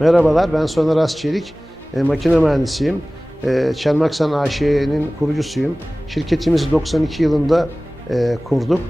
Merhabalar, ben Soner Asçelik, e, makine mühendisiyim. E, Çelmaksan AŞ'nin kurucusuyum. Şirketimizi 92 yılında e, kurduk.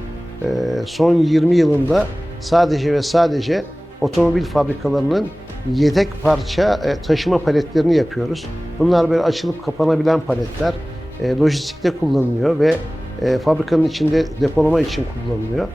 E, son 20 yılında sadece ve sadece otomobil fabrikalarının yedek parça e, taşıma paletlerini yapıyoruz. Bunlar böyle açılıp kapanabilen paletler. E, lojistikte kullanılıyor ve e, fabrikanın içinde depolama için kullanılıyor.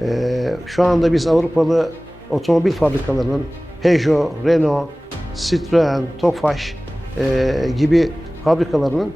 E, şu anda biz Avrupalı otomobil fabrikalarının Peugeot, Renault, Citroen, Tofaş e, gibi fabrikalarının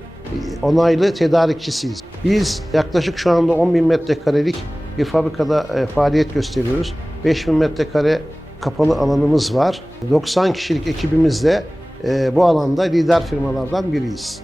onaylı tedarikçisiyiz. Biz yaklaşık şu anda 10 bin metrekarelik bir fabrikada e, faaliyet gösteriyoruz. 5 bin metrekare kapalı alanımız var. 90 kişilik ekibimizle e, bu alanda lider firmalardan biriyiz.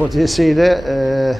ODS ile e,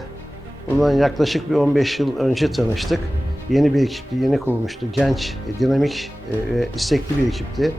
bundan yaklaşık bir 15 yıl önce tanıştık. Yeni bir ekipti, yeni kurulmuştu. Genç, e, dinamik e, ve istekli bir ekipti.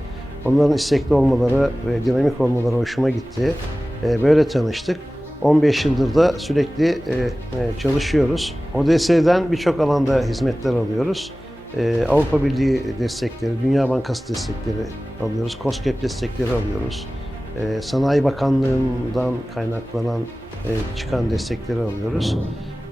Onların istekli olmaları ve dinamik olmaları hoşuma gitti. E, Böyle tanıştık. 15 yıldır da sürekli çalışıyoruz. ODS'den birçok alanda hizmetler alıyoruz. Avrupa Birliği destekleri, Dünya Bankası destekleri alıyoruz. COSGAP destekleri alıyoruz. Sanayi Bakanlığı'ndan kaynaklanan çıkan destekleri alıyoruz.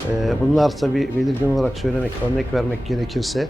E, Bunlar tabii belirgin olarak söylemek, örnek vermek gerekirse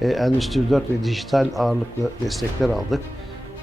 e, Endüstri 4 ve dijital ağırlıklı destekler aldık.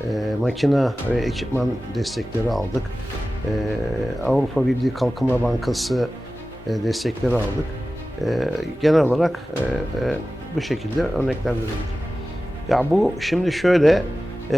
E, Makine ve ekipman destekleri aldık. E, Avrupa Birliği Kalkınma Bankası e, destekleri aldık. Genel olarak e, bu şekilde örnekler verebilirim. Ya bu şimdi şöyle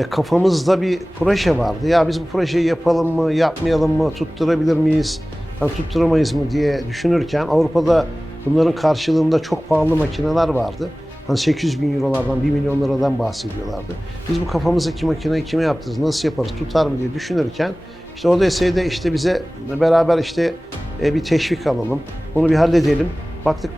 kafamızda bir proje vardı. Ya biz bu projeyi yapalım mı, yapmayalım mı, tutturabilir miyiz, yani tutturamayız mı diye düşünürken Avrupa'da bunların karşılığında çok pahalı makineler vardı. Hani 800 bin eurolardan, 1 milyon liradan bahsediyorlardı. Biz bu kafamızdaki makineyi kime yaptırırız, nasıl yaparız, tutar mı diye düşünürken işte ODS'de işte bize beraber işte e, bir teşvik alalım, bunu bir halledelim. Baktık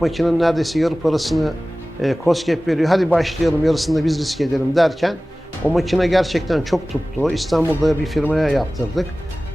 makinenin neredeyse yarı parasını e, COSGAP veriyor. Hadi başlayalım yarısını da biz risk edelim derken o makine gerçekten çok tuttu. İstanbul'da bir firmaya yaptırdık.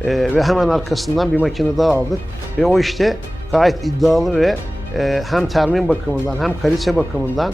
E, ve hemen arkasından bir makine daha aldık. Ve o işte gayet iddialı ve e, hem termin bakımından hem kalite bakımından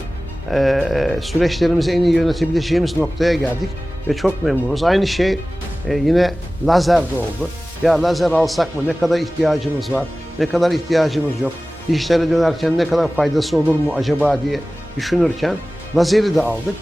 e, süreçlerimizi en iyi yönetebileceğimiz noktaya geldik. Ve çok memnunuz. Aynı şey e, yine lazerde oldu. Ya lazer alsak mı? Ne kadar ihtiyacımız var? Ne kadar ihtiyacımız yok? Dijitale dönerken ne kadar faydası olur mu acaba diye düşünürken lazeri de aldık.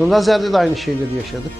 Sonra lazerde de aynı şeyleri yaşadık.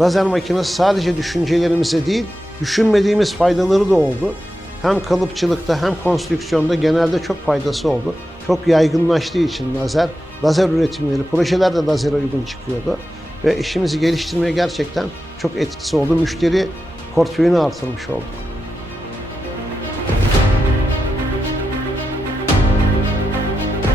Lazer makinesi sadece düşüncelerimize değil, düşünmediğimiz faydaları da oldu. Hem kalıpçılıkta hem konstrüksiyonda genelde çok faydası oldu. Çok yaygınlaştığı için lazer, lazer üretimleri, projeler de lazere uygun çıkıyordu. Ve işimizi geliştirmeye gerçekten çok etkisi oldu. Müşteri portföyünü artırmış olduk.